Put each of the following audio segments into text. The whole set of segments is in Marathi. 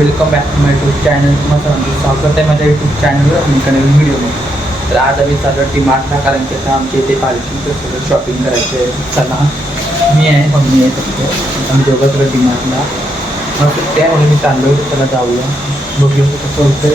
Welcome back to my YouTube channel तुम्हाला सांगतो स्वागत आहे माझ्या यूट्यूब चॅनलवर आणि एका नवीन व्हिडिओमध्ये तर आज आम्ही चालू डी मार्टला कारण की आता आमच्या इथे पार्किंग सगळं शॉपिंग करायचं आहे. चला. मी आहे मम्मी आहे फक्त आम्ही दोघं तर डी मार्टला मग सुट्टी आहे मी चाललो आहे चला जाऊया. बघूया कसं होतं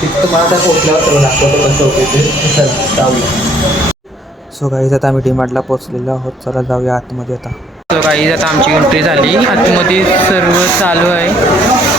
तिथं मला आता पोहोचल्यावर सगळं दाखवतो कसं होतं ते. चला जाऊया. सो गाईज आता आम्ही डीमार्टला पोहोचलेलो आहोत. चला जाऊया आतमध्ये आता. सो गाईज आता आमची एंट्री झाली. आतमध्ये सर्व चालू आहे.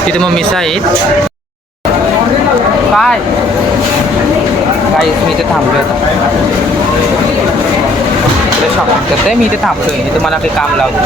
तिथे मम्मीच आहेत काय गाईज मी इथे थांबलो आता इकडे शॉपिंग करते मी इथे थांबलोय इथे मला काही काम लावतो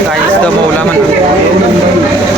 गाईज द मौला म्हणून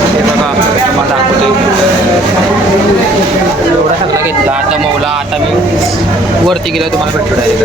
हे बघा मला दाखवतोय एवढा सगळा घेतला आता मौला आता मी वरती गेलं तुम्हाला भेटतो डायरेक्ट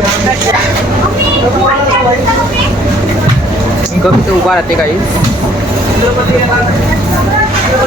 कमी तर उभा राहते काही.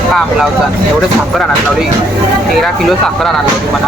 काम लावतात एवढं साखर आणायला लावली. तेरा किलो साखर आणायला लावली मला.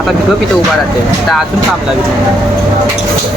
आता मी गप इथे उभा राहते. तर अजून काम लावी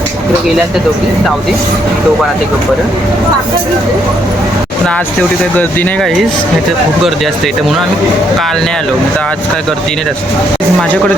तिकडे गेल्या त्या दोघी. जाऊ दे. इथं उभा राहते गप्पर. बरं पण आज तेवढी काही गर्दी नाही काहीच नाही तर खूप गर्दी असते. इथे म्हणून आम्ही काल नाही आलो. तर आज काय गर्दी नाही असते माझ्याकडे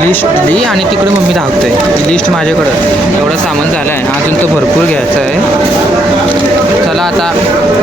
लिस्ट दिली आणि तिकडे मम्मी धावते. लिस्ट माझ्याकडं. एवढं सामान झालं आहे अजून तर भरपूर घ्यायचं आहे. चला आता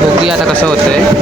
बघूया आता कसं होतं आहे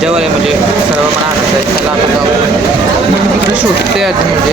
माझ्यावर आहे म्हणजे सर्व मला आनंद आहे चला आता जाऊ. इकडे शोधते आज म्हणजे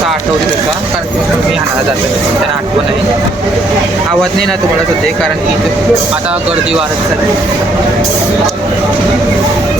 का? आठवली का कारण मी हाणाला जातो त्यांना आठवण आहे. आवाज नाही ना तुम्हाला सध्या कारण की आता गर्दी वाढत चालली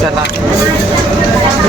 चला.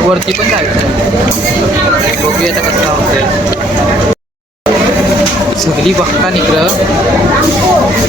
वरती पण जायचं आहे. बघूया आता कसं होतंय. सगळी बघता इकडं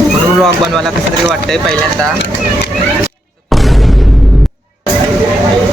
म्हणून ब्लॉग बनवायला कसं तरी वाटतंय पहिल्यांदा.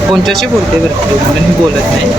कोणच्याशी बोलते वरती म्हणून मी बोलत नाही.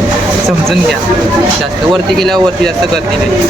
समजून घ्या. जास्त वरती गेल्यावर वरती जास्त गर्दी नाही.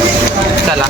चला.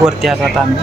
वरती आता आम्ही.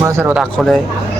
मला सर्व दाखवलं आहे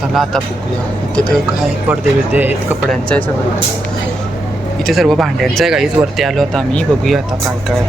चला आता बघूया. इथे तर काय पडदे बिडदे आहेत कपड्यांचं आहे सगळं. इथे सर्व भांड्यांचं आहे काहीच वरती आलो आता आम्ही. बघूया आता काय काय.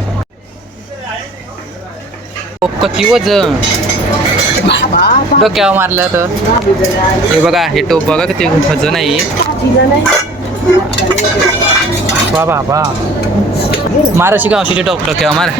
कती किती वजन डोक्यावर मारलं तर. हे बघा हे टोप बघा किती वजन आहे वा बाबा मार अशी गावशीचे टोप डोक्यावर मार.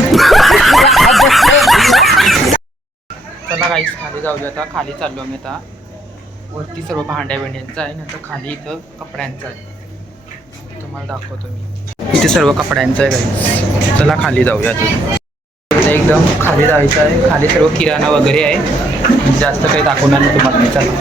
चला काहीच खाली जाऊया आता. खाली चाललो आम्ही आता. वरती सर्व भांड्या भेंड्यांचं आहे नंतर खाली इथं कपड्यांचं आहे. तुम्हाला दाखवतो मी. इथे सर्व कपड्यांचं आहे काही चला खाली जाऊया आता एकदम खाली जायचं आहे. खाली सर्व किराणा वगैरे आहे. जास्त काही दाखवणार नाही तुम्हाला मी. चला.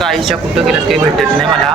गाईच्या कुठं गेलं काही भेटत नाही मला.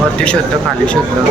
वरती शोधतो खाली शोधतो.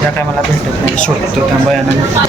त्या काय मला भेटत नाही शोधतो. थांबा यानं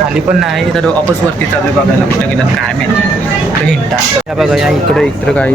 खाली पण नाही तर ऑफिस वरती चालू बघायला कुठं गेलं काय माहिती. इकडे हिंडता त्या बघा या इकडे इकडे काही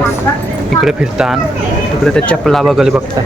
इकडे फिरतान. तिकडे त्या चपला बघायला बघता.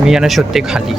मी यांना शोधते खाली.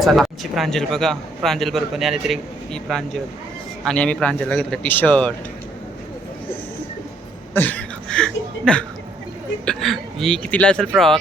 चला. आमची प्रांजल बघा. प्रांजल बरोबर आले तरी ही प्रांजल. आणि आम्ही प्रांजलला घेतलं टी शर्ट ही कितीला असेल फ्रॉक?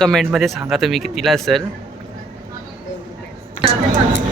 कमेंटमध्ये सांगा तुम्ही कितीला असेल.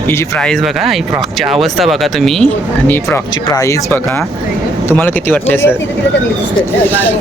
ही जी प्राईस बघा ही फ्रॉकची अवस्था बघा तुम्ही. आणि फ्रॉकची प्राईस बघा. तुम्हाला किती वाटले सर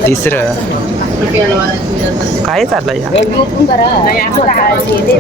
तिसरं. काय चाललं या?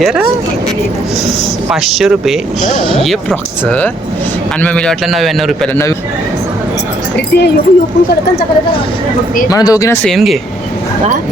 यार पाचशे रुपये. हे फ्रॉकचं आणि मग मला वाटलं नव्याण्णव रुपयाला. नव मला दोघींना सेम घे.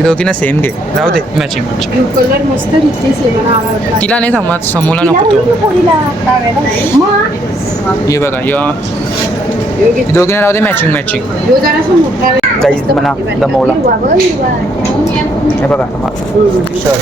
दोघींना सेम घे. राहू दे. मॅचिंग मॅचिंग कलर मस्त आहे मला तिला नाही समज समोला नको तो. हे बघा या. दोघींना राहू दे. मॅचिंग मॅचिंग Guys, म्हणा, दमवला. हे बघा शर्ट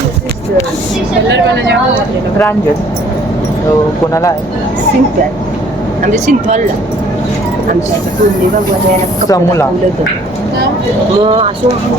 रांजल तो कोणाला आहे? आमच्या सिंथॉलला आमच्या समूला.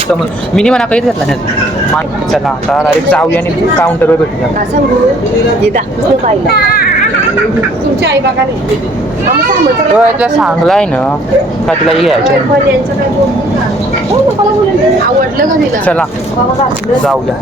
समज मिनी म्हणा काहीच घेतला नाही. मा- चला आता डायरेक्ट जाऊया आणि काउंटरवर भेटूया. का सांगू दाखवून पाहिलं तुमची आई बघा रे मग सांगतो तो यातला चांगला आहे ना का तुलाही घ्यायचं? हो. आवडलं का तिला? चला. जाऊया.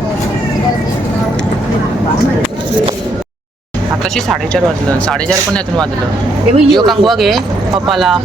आताशी साडेचार वाजलं. साडेचार पण यातून वाजलं. यो कंगवा घे पप्पाला.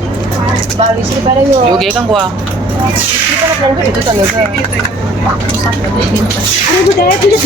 बावीस रुपयाला यो. यो घे कंगवा.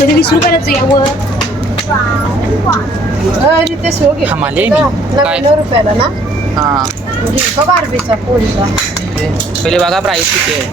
वीस रुपयालाच अरे ते घे. थांबाले मी. काय? नव्याण्णव रुपयाला ना हां घे का पोळीचा पहिले बघा प्राईस किती आहे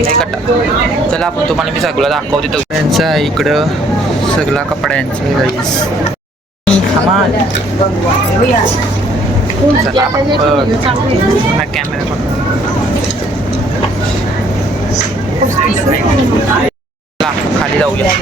आहे का? चला आपण तुम्हाला मी सगळं दाखवते त्यांचा इकडं सगळा कपड्यांचं गाईस कमाल या. चला आपण याच्याचे बघ. व्हिडिओ चांगले आहेत. पुन्हा कॅमेरा पण चला खाली जाऊया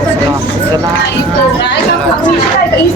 चला चला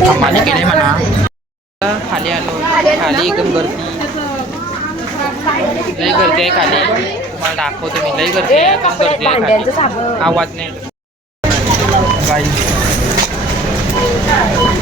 कमाली केले म्हणा खाली आलो खाली एकदम गर्दी लई गर्दी आहे खाली तुम्हाला दाखवतो मी लई गर्दी आहे एकदम गर्दी आहे भांड्यांचं खाली साबण आवाज नाही बाई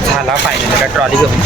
झाला फायनल ट्रॉली घेऊन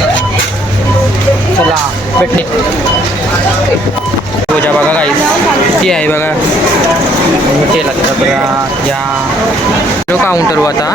चला. भेटणे. पूजा बघा काही ती आहे बघा. तेला बघा या काउंटरवर आता.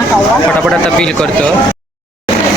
पटापट आता बिल करतो.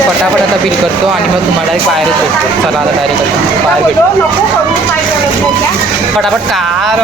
पटापट आता बिल करतो आणि मग तुम्हाला डायरेक्ट बाहेरच भेटतो. चला आता डायरेक्ट बाहेर भेटतो पटापट कार.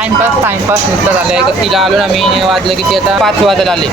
टाइमपास टाइमपास नुसतं झालं तिला आलो ना मी वाजलं किती आता? पाच वाजायला आले.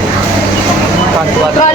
पाच वाजता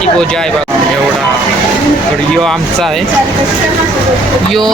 ती पूजा आहे बघा. एवढा. तर यो आमचा आहे. यो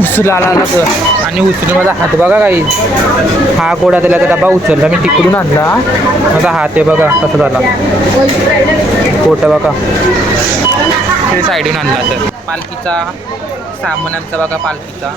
उचलाला ग आणि उचलून माझा हात बघा काही. हा गोडा त्याला डबा उचलला. मी तिकडून आणला. माझा हात आहे बघा कसा झाला. कोट बघा. ते साईडून आणला तर. पालखीचा सामान आमचा बघा पालखीचा.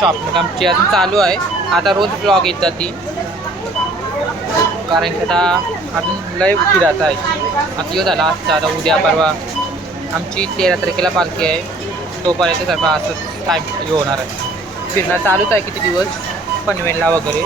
शॉप आमची अजून चालू आहे. आता रोज ब्लॉग येत जाती कारण की आता अजून लय फिरायचं आहे. आता यो झाला आजचा. आता उद्या परवा आमची तेरा तारखेला पालखी आहे. तोपर्यंत सर्व असं टाईम हे होणार आहे. फिरणं चालूच आहे किती दिवस? पनवेलला वगैरे.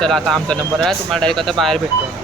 चला आता आमचा नंबर आहे. तुम्हाला डायरेक्ट आता बाहेर भेटतो.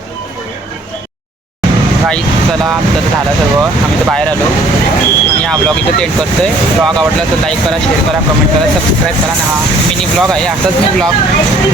काही चला आमचं झालं सर्व. आम्ही तर बाहेर आलो. आणि हा ब्लॉग इथं एंड करतो आहे ब्लॉग आवडला तर लाईक करा शेअर करा कमेंट करा सबस्क्राईब करा. ना हा मिनी ब्लॉग आहे. असाच मी ब्लॉग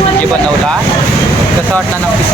म्हणजे बनवला कसं वाटला नक्कीच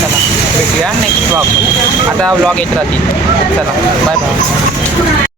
चला भेटूया नेक्स्ट ब्लॉग आता ब्लॉग येत राहतील. चला बाय बाय